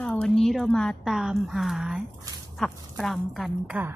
ค่ะวันนี้เรามาตามหาผักปรังกันค่ะ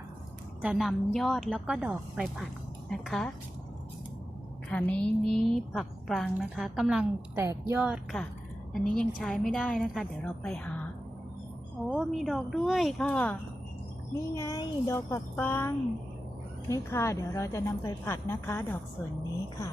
จะนำยอดแล้วก็ดอกไปผัดนะคะค่ะนี้นี้ผักปรังนะคะกำลังแตกยอดค่ะ อันนี้ยังใช้ไม่ได้นะคะ เดี๋ยวเราไปหา โอ้มีดอกด้วยค่ะ นี่ไงดอกผักปรังนี่ค่ะ เดี๋ยวเราจะนำไปผัดนะคะ ดอกส่วนนี้ค่ะ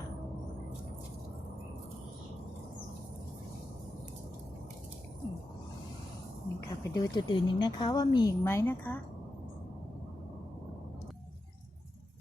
นี่ค่ะ ไปดูจุดอื่นอีกนะคะว่ามีอีกไหมนะคะ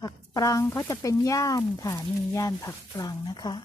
ผักปรังเขาจะเป็นย่านค่ะมีย่านผักปรังนะคะ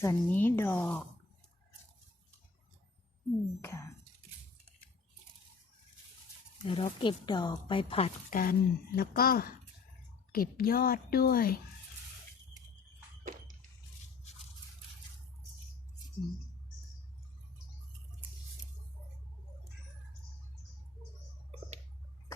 ส่วนนี้ดอกนี่ค่ะเดี๋ยวเราเก็บดอกไปผัดกัน แล้วก็เก็บยอดด้วย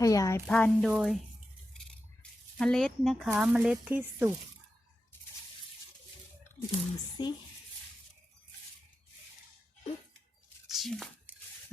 ขยายพันธุ์โดย เมล็ดนะคะเมล็ดที่สุกดูสิ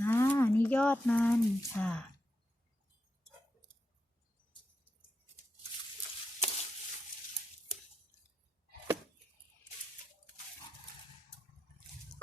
อ่านี่ยอดมันค่ะ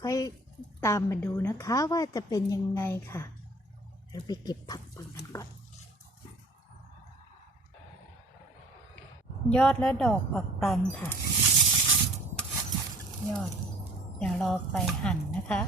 ค่อยตามมาดูนะคะว่าจะเป็นยังไงค่ะ เราไปเก็บผักปังกันก่อน ยอดและดอกผักปังค่ะ ยอดเดี๋ยวราไปหั่นนะคะ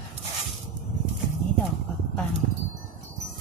อันนี้ดอกผักปัง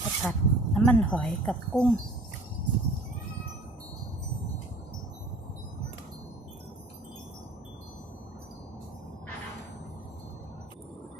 จะผัดน้ำมันหอยกับกุ้ง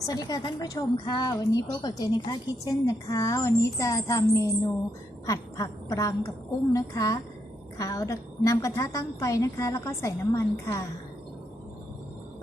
สวัสดีค่ะท่านผู้ชมค่ะ วันนี้พบกับเจนิค่าคิทเช่นนะคะ วันนี้จะทำเมนูผัดผักปรังกับกุ้งนะคะ ขาว นำกระทะตั้งไฟนะคะ แล้วก็ใส่น้ำมันค่ะ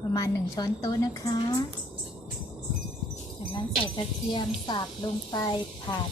ประมาณหนึ่งช้อนโต๊ะนะคะจากนั้นใส่กระเทียมสับลงไปผัด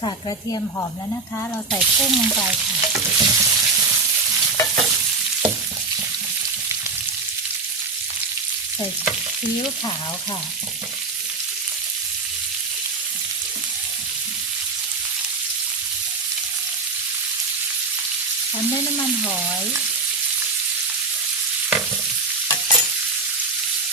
ค่ะกระเทียมหอมแล้วนะคะ เราใส่กุ้งลงไปค่ะ ส่ซีอิ๊วขาวค่ะทำด้วยน้ำมันหอย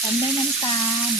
ทำด้วยน้ำตาล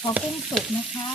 พอกุ้งสุกนะคะ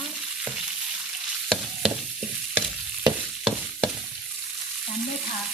ตามด้วยผัก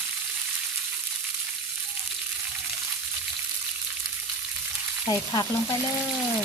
ใส่ผักลงไปเลย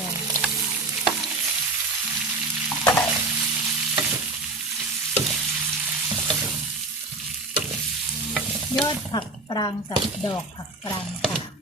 ยอดผักปรางกับดอกผักปรางค่ะ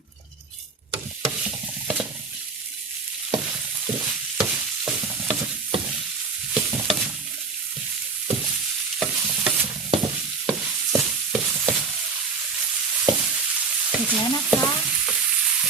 เสร็จแล้วนะคะ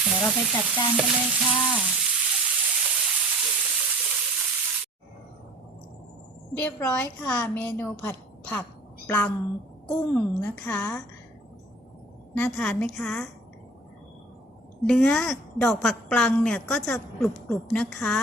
เดี๋ยวเราไปจัดจานกันเลยค่ะ เรียบร้อยค่ะ เมนูผัดผักปลังกุ้งนะคะ น่าทานไหมคะ เนื้อดอกผักปลังเนี่ยก็จะกรุบๆนะคะ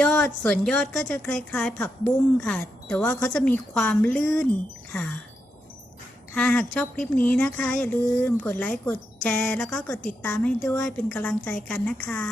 ยอดส่วนยอดก็จะคล้ายๆ ผักบุ้งค่ะ แต่ว่าเขาจะมีความลื่นค่ะ หาหากชอบคลิปนี้นะคะ อย่าลืมกดไลค์กดแชร์ แล้วก็กดติดตามให้ด้วยเป็นกำลังใจกันนะคะ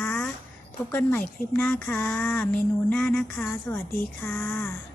พบกันใหม่คลิปหน้าค่ะ เมนูหน้านะคะ สวัสดีค่ะ